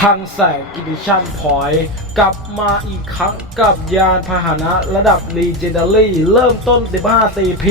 คังแสงกิดิชันพอยกลับมาอีกครั้งกับยานพาหนะระดับ Legendary เริ่มต้น 15 CP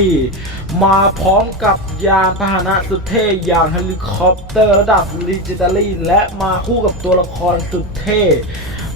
มาพร้อมกับยานพาหนะสุดเท่อย่างเฮลิคอปเตอร์ระดับ Legendary และมาคู่กับตัวละครสุดเท่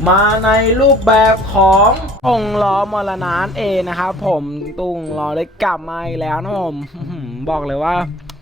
มาในรูปแบบขององล้อมรณานเอนะครับผมตุ้งล้อได้กลับมาอีกแล้วนะผมบอกเลยว่า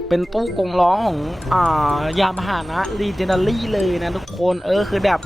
เป็นตู้กงล้อของอ่ายานพาหนะรีเจน a รี่เลยนะทุกคนเออคือแบบ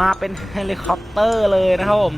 มาเป็นเฮลิคอปเตอร์เลยนะครับผม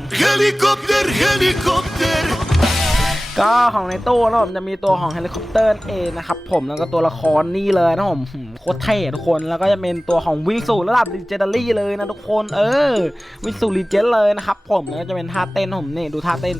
ก็ของในตู้นะผมจะมีตัวของเฮลิคอปเตอร์เองนะครับผมแล้วก็ตัวละครนี่เลยนะผมโคตรเท่ทุกคนแล้วก็จะเป็นตัวของวิ่งสูระดับรีเจน a รี่เลยนะทุกคนเออวิ่งสู่รีเจนเลยนะครับผมแล้วก็จะเป็นท่าเต้นผมนี่ดูท่าเต้น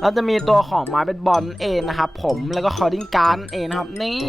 แล้วจะมีตัวของไม้เบสบอลเองนะครับผมแล้วก็คอร์ดิ้งการ์ดเองนะครับนี่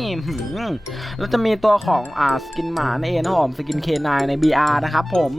แล้วจะมีตัวของอ่าสกินหมานั่นเองนะผมสกินเคนายใน BR นะครับผม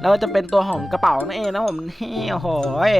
แล้วก็จะเป็นตัวของกระเป๋านั่นเองนะผมนี่โอ้โห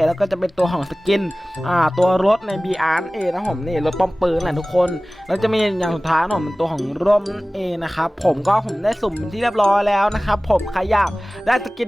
แล้วก็จะเป็นตัวของสกินอ่าตัวรถใน BR นั่นเอนะผมนี่รถป้อมปืนแหละทุกคน แล้วจะมีอย่างสุดท้ายนะผมเป็นตัวของร่มนั่นเอนะครับผมก็ผมได้สุ่มเป็นที่เรียบร้อยแล้วนะครับผมใครอยากได้สกิน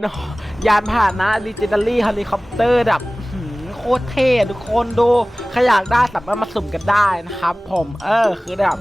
ยานพาหนะ Legendary Helicopter แบบหืมโคตรเท่ทุกคนดูใครอยากได้สามารถมาสุ่มกันได้นะครับ ผมเออคือแบบ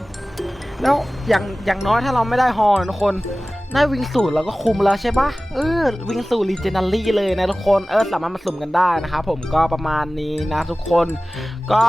แล้วอย่างอย่างน้อยถ้าเราไม่ได้ฮอนะทุกคน ได้วิงสูตรเราก็คุมแล้วใช่ปะเออวิงสูตรรีเจนารี่เลยนะทุกคนเออสามารถมาสุ่มกันได้นะครับผมก็ประมาณนี้นะทุกคน ก็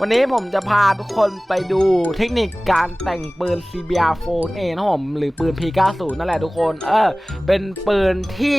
วันนี้ผมจะพาทุกคนไปดูเทคนิคการแต่งปืน CBR 4 เองนะผมหรือปืน P90 นั่นแหละทุกคน เออเป็นปืนที่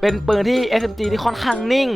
เป็นปืนที่ SMG ที่ค่อนข้างนิ่ง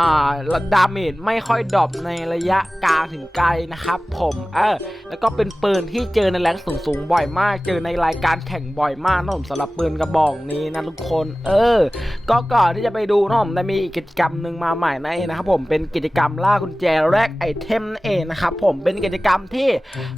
อ่าดาเมจไม่ค่อยดรอปในระยะกลางถึงไกลนะครับผมเออแล้วก็เป็นปืนที่เจอในแรงสูงสูงๆบ่อยมาก เจอในรายการแข่งบ่อยมากนะผมสำหรับปืนกระบอกนี้นะทุกคน เออ ก็ก่อนที่จะไปดูนะผมได้มีกิจกรรมหนึ่งมาใหม่นั่นนะครับผมเป็นกิจกรรมล่ากุญแจแรกไอเทมนั่นเองนะครับผมเป็นกิจกรรมที่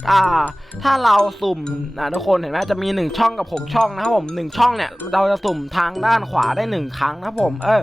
อ่าถ้าเราสุ่มนะทุกคนเห็นไหมจะมีหนึ่งช่องกับผมช่องนะครับผมหนึ่งช่องเนี่ยเราจะสุ่มทางด้านขวาได้หนึ่งครั้งนะครับผมเออ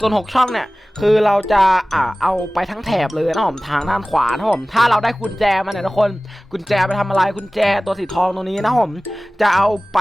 ส่วน 6 ช่องเนี่ย คือเราจะอ่าเอาไปทั้งแถบเลยนะผมทางด้านขวานะผมถ้าเราได้กุญแจมาเนี่ยทุกคนกุญแจไปทำอะไรกุญแจตัวสีทองตรงนี้นะผมจะเอาไป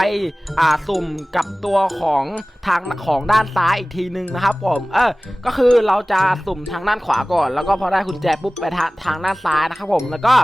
อ่าสุ่มกับตัวของทางของด้านซ้ายอีกทีนึงนะครับผมเออก็คือเราจะสุ่มทางด้านขวาก่อน แล้วก็พอได้กุญแจปุ๊บไปทางทางด้านซ้ายนะครับผมแล้วก็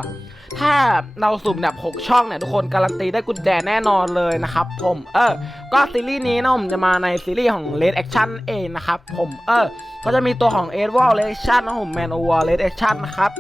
ถ้าเราสุ่มแบบ6ช่องเนี่ยทุกคนการันตีได้กุญแจแน่นอนเลยนะครับผมเออ ก็ซีรีส์นี้นะผมจะมาในซีรีส์ของ Red Action เองนะครับผมเออ ก็จะมีตัวของ e d w a r d Red Action นะผม Man o v e r Red Action นะครับ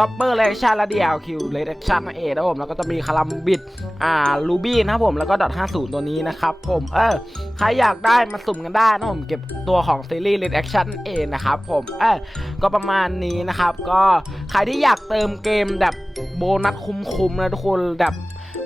Chopper Red Action และ DLQ Red Action นั่นเองนะผมแล้วก็จะมีคารัมบิดอ่า Ruby นะครับผมแล้วก็ .50 ตัวนี้นะครับผมเออใครอยากได้มาสุ่มกันได้นะผมเก็บตัวของซีรีส์ Red Action เองนะครับผมเออก็ประมาณนี้นะครับ ก็ใครที่อยากเติมเกมแบบโบนัสคุ้มๆนะทุกคนแบบ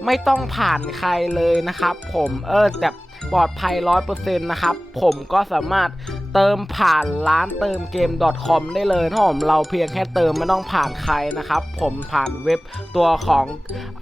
ไม่ต้องผ่านใครเลยนะครับ ผมเออแบบ ปลอดภัย 100%นะครับ ผมก็สามารถเติมผ่านร้านเติมเกม .com ได้เลยนะผมเราเพียงแค่เติมไม่ต้องผ่านใครนะครับ ผมผ่านเว็บตัวของ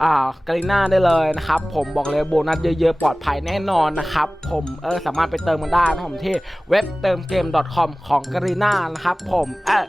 อ่ากาลิน่าได้เลยนะครับ ผมบอกเลยโบนัสเยอะๆ ปลอดภัยแน่นอนนะครับ ผมเออสามารถไปเติมมันได้นะผมที่เว็บเติมเกม .com ของกาลิน่านะครับ ผมเออ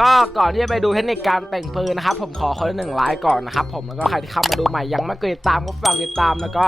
ก็ก่อนที่จะไปดูเทคนิคการแต่งปืนนะครับ ผมขอคนละหนึ่งไลค์ก่อนนะครับ ผมแล้วก็ใครที่เข้ามาดูใหม่ยังไม่เคยติดตามก็ฝากติดตามแล้วก็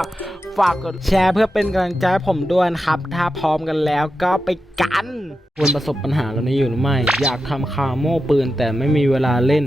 ฝากกดแชร์เพื่อเป็นกำลังใจให้ผมด้วยนะครับ ถ้าพร้อมกันแล้วก็ไป กันควรประสบปัญหาแล้วนี้อยู่หรือไม่ อยากทำคาโม่ปืนแต่ไม่มีเวลาเล่น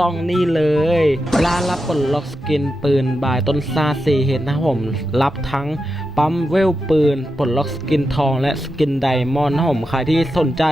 ต้องนี่เลยร้านรับปลดล็อกสกินปืนบายต้นซาซีเฮดนะครับผมรับทั้งปั๊มเวลปืนปลดล็อกสกินทองและสกินไดมอนด์นะครับผมใครที่สนใจ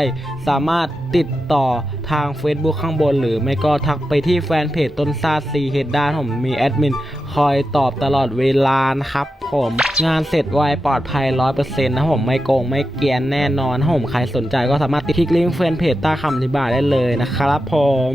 สามารถติดต่อทาง Facebook ข้างบน หรือไม่ก็ทักไปที่แฟนเพจต้นซาซีเฮดด้านผมมีแอดมินคอยตอบตลอดเวลานะครับผมงานเสร็จไวปลอดภัย 100%นะครับผมไม่โกงไม่เกียนแน่นอนผมใครสนใจก็สามารถติดคลิกลิงก์แฟนเพจต้คำอธิบายได้เลยนะครับผม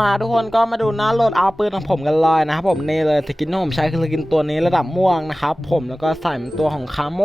มาทุกคนก็มาดูหน้าโหลดเอาปืนของผมกันเลยนะครับผมนี่เลยสกินที่ผมใช้คือสกินตัวนี้ระดับม่วงนะครับผมแล้วก็ใส่เป็นตัวของคาโม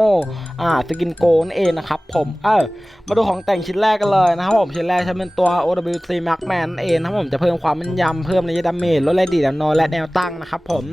อ่าสกินโกนั่นเองนะครับผมเออมาดูของแต่งชิ้นแรกกันเลยนะครับผมชิ้นแรกใช้เป็นตัว OWC Markman เองนะครับผมจะเพิ่มความแม่นยำเพิ่มระยะดาเมจลดแรงดีดนนอนและแนวตั้งนะครับผม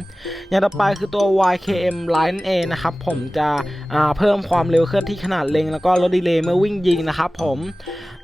อย่างต่อไปคือตัว YKM Line นั่นเองนะครับผมจะอ่าเพิ่มความเร็วเคลื่อนที่ขนาดเล็งแล้วก็ลดดีเลย์เมื่อวิ่งยิงนะครับผม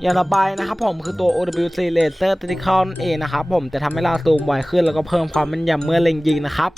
อย่างต่อไปนะครับผมคือตัว OWC Laser Tactical เองนะครับนะครับผมจะทำให้เราซูมไวขึ้นแล้วก็เพิ่มความแม่นยำเมื่อเล็งยิงนะครับ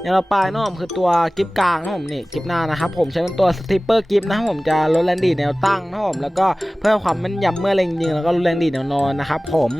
อย่างเราไปนะผมคือตัวกิฟกลางนะผมนี่กิฟหน้านะครับผมใช้เป็นตัวสติปเปอร์กิฟนะผมจะลดแรงดีแนวตั้งนะผมแล้วก็เพิ่มความแม่นยำเมื่อเล็งยิงแล้วก็ลดแรงดีแนวนอนนะครับผม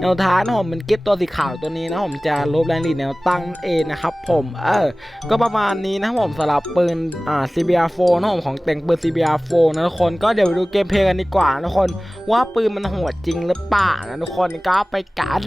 แนวท้ายนะผมเป็นกิฟตัวสีขาวตัวนี้นะผมจะลบแรงดีแนวตั้งเองนะครับผมเออก็ประมาณนี้นะผมสำหรับปืนอ่า CBR4 นะผมของแต่งปืน CBR4 นะทุกคนก็เดี๋ยวไปดูเกมเพลย์กันดีกว่านะทุกคนว่าปืนมันโหดจริงหรือเปล่านะทุกคนก็ไปกัน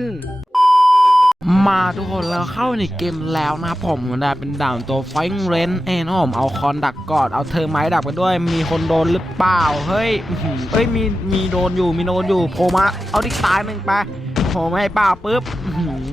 มาทุกคนแล้วเข้าในเกมแล้วนะครับผมได้เป็นด่านตัวไฟเรนเองนะผมเอาคอนดักกอดเอาเธอไม้ดักไปด้วย มีคนโดนหรือเปล่า เฮ้ยเอ้ยมีมีโดนอยู่มีโดนอยู่โผล่มาเอาที่ตายหนึ่งไปโผล่มาให้เปล่าปุ๊บ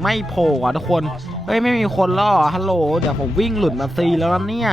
ไม่โผล่อะทุกคนเฮ้ยไม่มีคนแล้วเหรอฮัลโหลเดี๋ยวผมวิ่งหลุดมาซีแล้วนะเนี่ย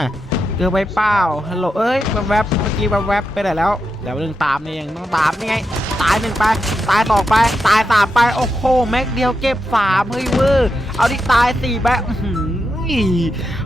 เจอไปเปล่าฮัลโหลเอ้ยแวบๆเมื่อกี้แวบๆไปไหนแล้วเดี๋ยวหนึ่งตามนี่เองต้องตามนี่ไงตายหนึ่งไป ตายสองไปตายสามไปโอ้โหแม็กเดียวเก็บสามเฮ้ยเวอร์เอาดิตายสี่ไปอื้อหือ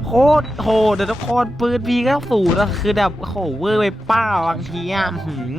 โคตรโหเดี๋ยวทุกคนปืนพีก็สูตรนะคือแบบโอ้โหเวอร์ไปเป้าบางทีอะหือ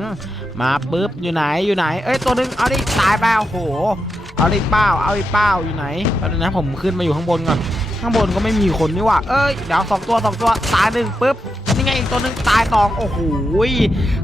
มาปุ๊บอยู่ไหนอยู่ไหน เอ้ยตัวหนึงเอาดิตายไปโอ้โหเอาดิเป้าเอาดิเป้าอยู่ไหนแป๊บนึงนะผมขึ้นมาอยู่ข้างบนก่อน ข้างบนก็ไม่มีคนนี่ว่าเอ้ยเดี๋ยวสองตัวสองตัวตายหนึ่งปุ๊บนี่ไงอีกตัวหนึ่งตายสองโอ้โห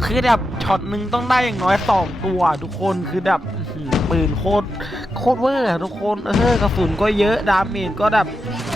คือแบบช็อตหนึ่งต้องได้อย่างน้อยสองตัวทุกคนคือแบบปืนโคตรโคตรเวอร์ทุกคนเออกระสุนก็เยอะดาเมจก็แบบ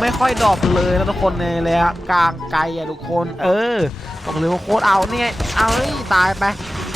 ไม่ค่อยดรอปเลยนะทุกคนในระยะกลางไกลอะทุกคน เออบอกเลยว่าโคตรเอาเนี่ยเอาเฮ้ยตายไป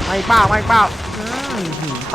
ไม่เปล่าไม่เปล่า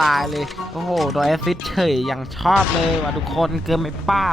ตายเลย โอ้โหโดยแอซซิดเฉยอย่างชอบเลยว่ะทุกคนเกินไม่เปล่า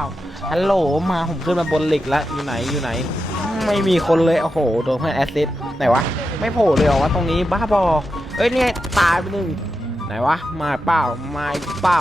ฮัลโหลมาผมขึ้นมาบนเหล็กแล้วอยู่ไหนอยู่ไหน ไม่มีคนเลย โอ้โหโดนเพื่อนแอซซิดไหนวะ ไม่โผล่เลยเหรอวะตรงนี้บ้าบอ เอ้ยเนี่ยตายไปหนึ่งไหนวะ มาเปล่ามาเปล่า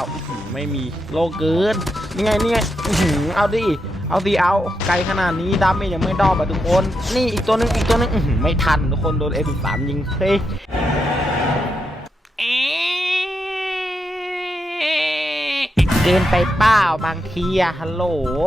ไม่มีโลเกินนี่ไงนี่ไงเอาดิเอาดิเอาไกลขนาดนี้ดาเมจยังไม่ดอปอะทุกคน นี่อีกตัวหนึงอีกตัวหนึงไม่ทันทุกคนโดนเอสามยิงเฮ้ เกินไปเปล่าบางทีอะฮัลโหล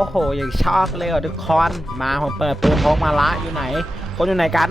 โหอย่างชอบเลยอะทุกคนมาผมเปิดปืนพกมาละอยู่ไหน คนอยู่ไหนกัน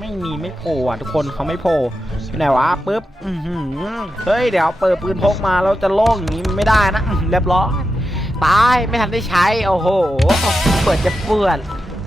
ไม่มีไม่โผล่อะทุกคนเขาไม่โผล่อยู่ไหนวะปุ๊บอื้อหือเฮ้ยเดี๋ยวเปิดปืนพกมาแล้วจะโล่งอย่างนี้ไม่ได้นะเรียบร้อยตายไม่ทันได้ใช้โอ้โหเปิดจะเปื่อน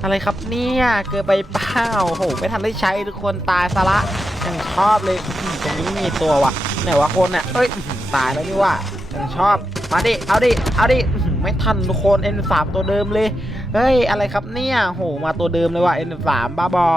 อะไรครับเนี่ยเกินไปเปล่าโอ้โหไม่ทันได้ใช้ทุกคนตายซะละยังชอบเลยตรงนี้มีตัววะไหนวะคนเนี่ยเอ้ยตายแล้วนี่ว่ายังชอบ มาดิ เอาดิ เอาดิ ไม่ทันทุกคน N3 ตัวเดิมเลย เฮ้ย อะไรครับเนี่ย โห มาตัวเดิมเลยว่ะ N3 บ้าบอ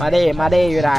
มาดิมาดิอยู่ไหน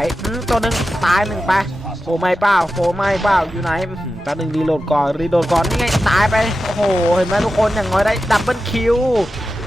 ตัวหนึ่งตายหนึ่งไปโฟไม่เปล่าโฟไม่เปล่าอยู่ไหนอื้อหือแป๊บนึงรีโหลดก่อน รีโหลดก่อน นี่ไง ตายไป โอ้โห เห็นไหมทุกคน อย่างน้อยได้ดับเบิลคิว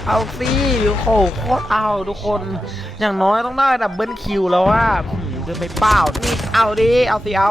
เอาสิโอ้โหโคตรเอาทุกคน อย่างน้อยต้องได้ดับเบิลคิวแล้วว่าเดินไปเปล่า นี่ เอาดิ เอาสิ เอา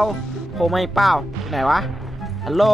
โฟไม่เปล่า ไหนวะ ฮัลโหล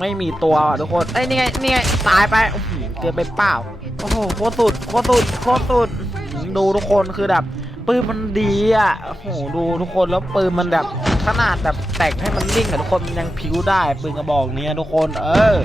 ไม่มีตัวอะทุกคนเอ้ยนี่ไงนี่ไงตายไปอื้อหือเกินไปเปล่าโอ้โหโคตรสุดโคตรสุดโคตรสุดอื้อหือดูทุกคนคือแบบปืนมันดีอะโอ้โหดูทุกคนแล้วปืนมันแบบขนาดแบบแต่งให้มันนิ่งอะทุกคนมันยังพิ้วได้ปืนกระบอกเนี้ยทุกคน เออ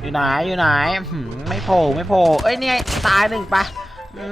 อยู่ไหนอยู่ไหนอื้อหือไม่โผล่ไม่โผล่เอ้ยนี่ไงตายหนึ่งไป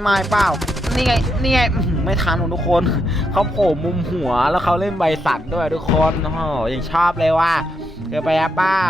ไม่เปล่านี่ไงนี่ไงอื้อหือไม่ทันของทุกคนเขาโผล่มุมหัวแล้วเขาเล่นใบสั่นด้วยทุกคนโอ้โหยังชอบเลยว่าเกินไปอะเปล่า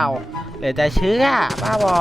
เหลือจะเชื่อบ้าบอ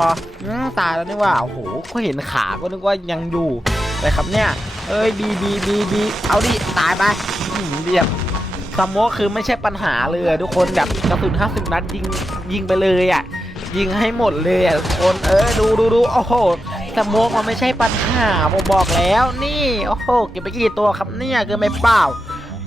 ตายแล้วนี่ว่าโอ้โหก็เห็นขาก็นึกว่ายังอยู่อะไรครับเนี่ย เอ้ยบีบีบีบีเอาดิตายไปอื้อหือเรียบสโมกคือไม่ใช่ปัญหาเลยทุกคนแบบกระสุน50นัดยิงยิงไปเลยอะยิงให้หมดเลยอะทุกคนเออดูดูดูโอ้โหสโมกมันไม่ใช่ปัญหาผมบอกแล้ว นี่โอ้โหเก็บไปกี่ตัวครับเนี่ยเกินไปเปล่า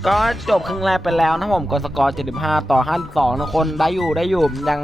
ก็จบครึ่งแรกไปแล้วนะผมกดสกอร์ 75 ต่อ 52 นะคนได้อยู่ได้อยู่ยัง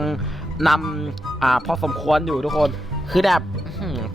นำอ่าพอสมควรอยู่ทุกคน คือแบบ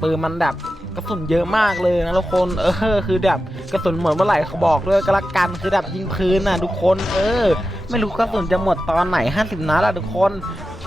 ปืนมันแบบกระสุนเยอะมากเลยนะทุกคนเออคือแบบกระสุนหมดเมื่อไหร่เขาบอกด้วยก็ละกันคือแบบยิงพื้นนะทุกคน เออ ไม่รู้กระสุนจะหมดตอนไหน 50 นัดละทุกคน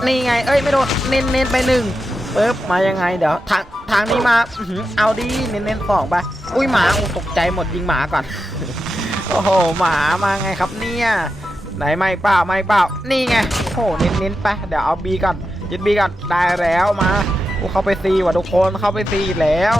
นี่ไง เอ้ยไม่โดนเน้นเน้นไปหนึ่งปึ๊บมายังไงเดี๋ยวทางทางนี้มาเอาดีเน้นเน้นสองไปอุ้ยหมาตกใจหมดยิงหมาก่อน โอ้โหหมามาไงครับเนี่ยไหนไม่เปล่าไม่เปล่านี่ไงโอ้โหเน้นๆไปเดี๋ยวเอาบีก่อนยึดบีก่อนได้แล้วมากูเข้าไปซีว่ะทุกคนเข้าไปซีแล้ว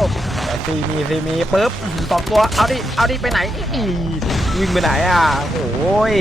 ซีมีซีมีปุ๊บสองตัวเอาดิเอาดิไปไหนวิ่งไปไหนอะโอ้ย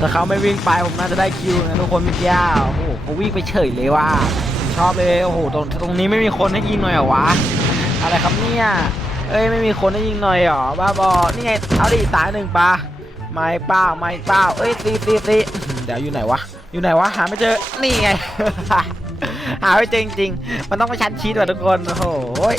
ถ้าเขาไม่วิ่งไปผมน่าจะได้คิวนะทุกคนเมื่อกี้โอ้โหเขาวิ่งไปเฉยเลยว่ะชชอบเลยโอ้โหตรงตรงนี้ไม่มีคนให้ยิงหน่อยเหรอวะอะไรครับเนี่ย เอ้ยไม่มีคนให้ยิงหน่อยหรอบ้าบอนี่ไงเอาดิตายหนึ่งปะไม่เปล่าไม่เปล่าเอ้ยตีตีตีเดี๋ยวอยู่ไหนวะอยู่ไหนวะหาไม่เจอนี่ไงหาไม่เจอจริงๆมันต้องไปชั้นชีตว่ะทุกคนโอ้โห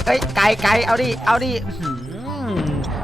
เอ้ยไกลไกลเอาดิเอาดิ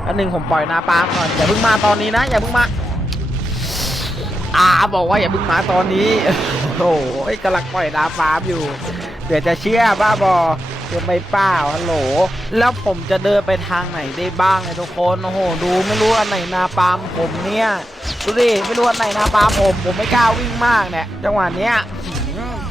อันหนึ่งผมปล่อยนาปาล์มก่อนอย่าเพิ่งมาตอนนี้นะอย่าเพิ่งมาอ่าบอกว่าอย่าเพิ่งมาตอนนี้โอ้โหกำลังปล่อยดาฟามอยู่เดี๋ยวจะเชื่อบ้าบอ เดี๋ยวไม่เปล่าฮัลโหล แล้วผมจะเดินไปทางไหนได้บ้างเนี่ยทุกคน โอ้โห ดูไม่รู้อันไหนนาปามผมเนี่ย ดูดิ ไม่รู้อันไหนนาปามผม ผมไม่กล้าวิ่งมากเนี่ย จังหวะเนี้ย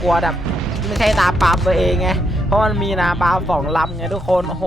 กลัวแบบไม่ใช่นาปามตัวเองไง เพราะมันมีนาปามสองลำไงทุกคน โอ้โห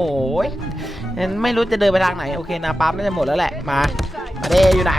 งั้นไม่รู้จะเดินไปทางไหน โอเคนาปาล์มน่าจะหมดแล้วแหละ มา มาเดอยู่ไหน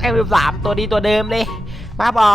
เอ็มสามตัวดีตัวเดิมเลยบ้าบอ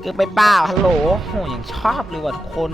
เกิดไปเปล่าฮัลโหลโอ้ยังชอบเลยว่ะทุกคน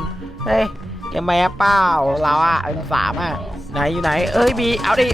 เฮ้ย เกมแม่เปล่าเราอะเอ็มสามอะไหนอยู่ไหน เอ้ยบีเอาดิ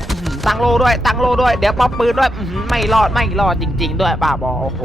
ตั้งโลด้วยตั้งโลด้วยเดี๋ยวป๊อปปืนด้วยอื้อหือไม่รอดไม่รอดจริง ๆ ด้วยบ้าบอโอ้โห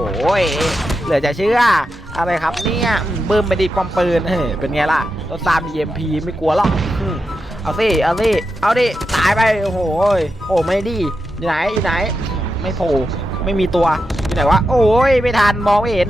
เหลือจะเชื่ออะไรครับเนี่ยอื้อบึ้มไปดิปอมปืนเฮ้ยเป็นไงล่ะตัวตาม EMP ไม่กลัวหรอกเอาสิเอาสิเอาดิตายไปโอ้โหโอ้ไม่ดีอยู่ไหนอยู่ไหน ไม่โผล่ไม่มีตัวอยู่ไหนวะโอ้ยไม่ทันมองไม่เห็น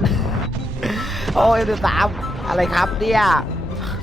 โอ้ยดูสามอะไรครับเนี่ย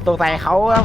ตกใจเขาอื้อ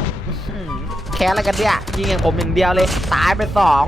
หือแค่อะไรกันเนี่ยยิงอย่างผมอย่างเดียวเลย ตายไปสอง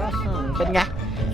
เป็นไง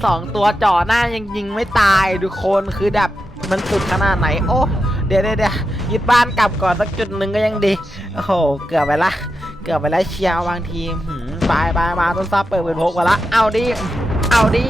สองตัวจ่อหน้ายังยิงไม่ตายทุกคนคือแบบมันสุดขนาดไหน โอ้เดี๋ยวเดี๋ยวเดี๋ยวยึดบ้านกลับก่อนสักจุดหนึ่งก็ยังดี โอ้โห เกือบไปละ เกือบไปแล้วเชียวบางทีมบายบายมาต้นซับเปิดปืนพกมาละ เอาดิ เอาดิ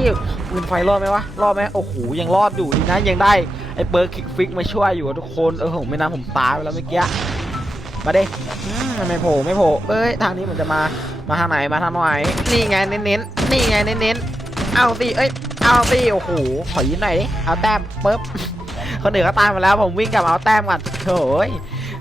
ปืนไฟรอดไหมวะ รอดไหมโอ้โห ยังรอดอยู่ดีนะ ยังได้ ไอ้เปิร์คิกฟิกมาช่วยอยู่ทุกคน เออผมไม่น่าผมตายไปแล้วเมื่อกี้ มาเดิอืมไม่โผล่ไม่โผล่เอ้ยทางนี้มันจะมา มาทางไหนมาทางไหนนี่ไงเน้นๆนี่ไงเน้นๆเอาสิเอ้ยเอาสิโอ้โหขอยินหน่อยดิเอาแต้มปึ๊บคนอื่นเขาตายมาแล้วผมวิ่งกลับเอาแต้มก่อนโอ้ย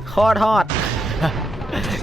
โคตรทอด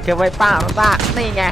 เก็บไว้ป้าป้านี่ไง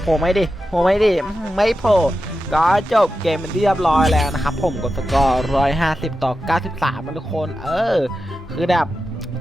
โผล่ไม่ดิโผล่ไม่ดิไม่โผล่ก็จบเกมเป็นที่เรียบร้อยแล้วนะครับ ผมกดสกอร์150 ต่อ 93มันทุกคน เออ คือแบบ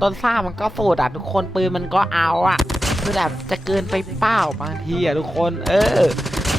ต้นซ่ามันก็สูดอะทุกคนปืนมันก็เอาอะคือแบบจะเกินไปเป้าบางทีอะทุกคน เออ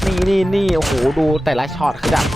นี่นี่นี่โอ้โหดูแต่ละช็อตคือแบบ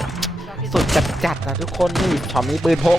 สุดจัดจัดนะทุกคนนี่ช็อตนี้ปืนพก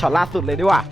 ช็อตล่าสุดเลยดีกว่า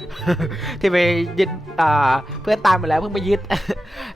ที่ไปยึดอ่าเพื่อนตามไปแล้วเพิ่งไปยึด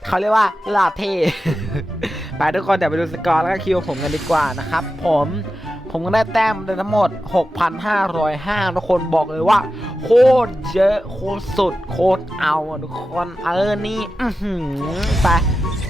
เขาเรียกว่าลาเทไปทุกคนเดี๋ยวไปดูสกอร์แล้วก็คิวผมกันดีกว่านะครับ ผม ผมก็ได้แต้มไปทั้งหมด 6,505 ทุกคนบอกเลยว่า โคตรเยอะ โคตรสุด โคตรเอาทุกคนเออนี่อื้อหือไป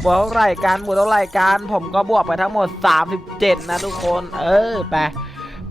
บวกเท่าไหร่กันบวกเท่าไหร่กันผมก็บวกไปทั้งหมด 37 นะทุกคน เออไป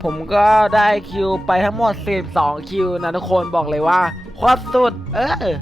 ผมก็ได้คิวไปทั้งหมด 12 คิวนะทุกคนบอกเลยว่าโคตรสุด เออ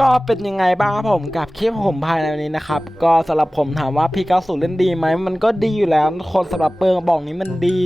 ก็เป็นยังไงบ้างครับผมกับคลิปผมภายในวันนี้นะครับ ก็สำหรับผมถามว่าพี่90เล่นดีไหมมันก็ดีอยู่แล้วทุกคนสำหรับปืนกระบอกนี้มันดี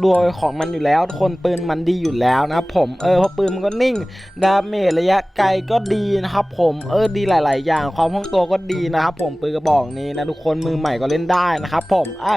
โดยของมันอยู่แล้วทุกคนปืนมันดีอยู่แล้วนะครับผมเออเพราะปืนมันก็นิ่งดาเมจระยะไกลก็ดีนะครับผมเออดีหลาย ๆ อย่างความคล่องตัวก็ดีนะครับผมปืนกระบอกนี้นะทุกคนมือใหม่ก็เล่นได้นะครับผมอะ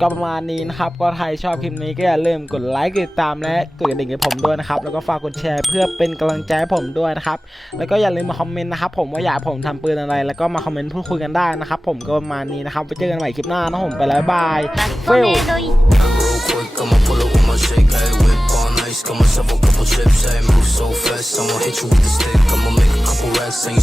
ก็ประมาณนี้นะครับก็ใครชอบคลิปนี้ก็อย่าลืมกดไลค์กดติดตามและกดกระดิ่งให้ผมด้วยนะครับแล้วก็ฝากกดแชร์เพื่อเป็นกำลังใจให้ผมด้วยนะครับแล้วก็อย่าลืมมาคอมเมนต์นะครับผมว่าอยากให้ผมทำปืนอะไร แล้วก็มาคอมเมนต์พูดคุยกันได้นะครับผมก็ประมาณนี้นะครับไปเจอกันใหม่คลิปหน้านะผมไปแล้วบายฟิล Real quick, I'ma pull up with my shake, hey, whip on ice, got myself a couple chips, hey, move so fast, I'ma hit you with the stick, I'ma make a couple racks, and you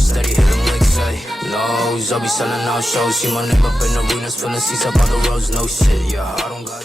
steady hitting licks, hey, nose, I'll be selling out shows, see my name up in arenas, filling seats up on the roads, no shit, yeah, I don't got